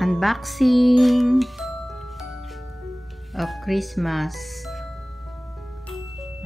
unboxing of Christmas.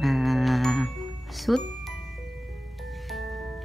Uh, suit.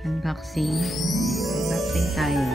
Unboxing. Unboxing tayo.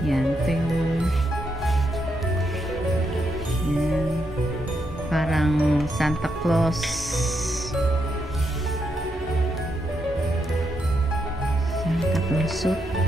Yan ito yung yan. Parang Santa Claus. Santa Claus suit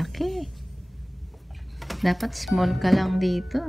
laki dapat small ka lang dito.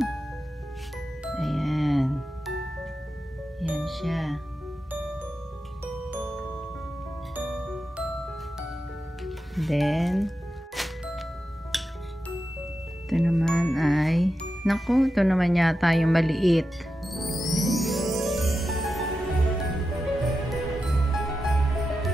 Ayan. Yan siya. Then ito naman ay naku ito naman yata yung maliit.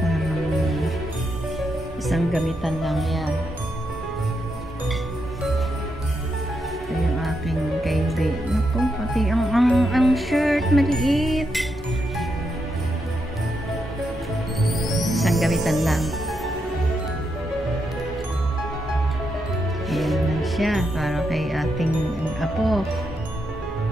Parang isang gamitan lang yan yung aking kaibi naku pati ang, ang, ang shirt maliit isang gamitan lang Ayan naman siya. Para kay ating apo.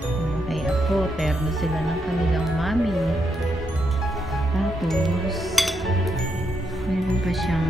Para kay apo. Terno sila ng kanilang mami. Tapos, meron pa siyang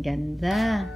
Ganda.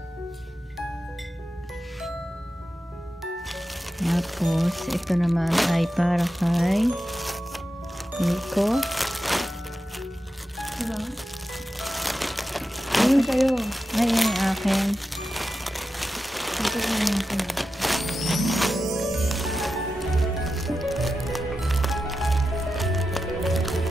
Tapos, ito naman ay para kay Nico. Ayun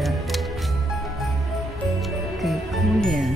kuya. Kay kuya.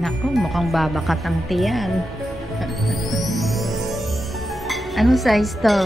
Nako, mukhang babakat ang tiyan. Anong size to?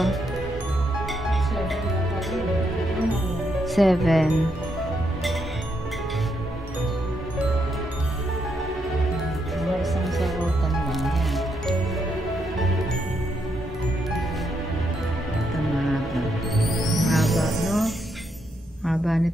Seven Seven.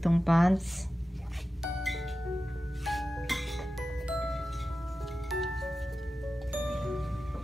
Nitong pants.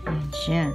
Ayan.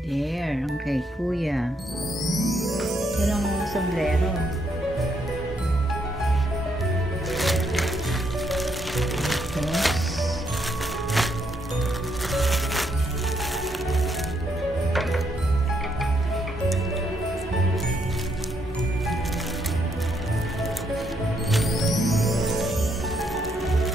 There, ang kay kuya. Walang sombrero.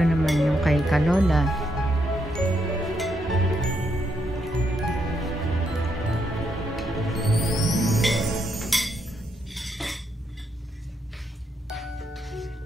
Ito naman yung kay Kalola.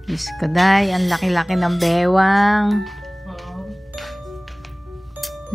Diyos ko, day, ang laki-laki ng bewang.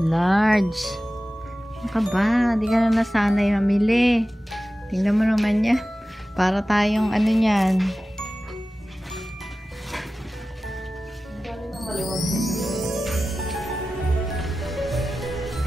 Large. Ano ka ba? Di ka na nasanay mamili. Tingnan mo naman yan. Para tayong ano yan.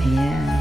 Ayan.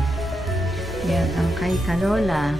Ayan ang kay Kalola.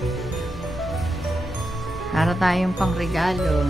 Para tayong pang pangregalo.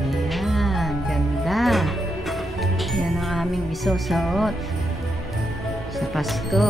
Ayan. Ganda. Ayan ang aming isusuot sa Pasko.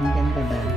Ang ganda ba?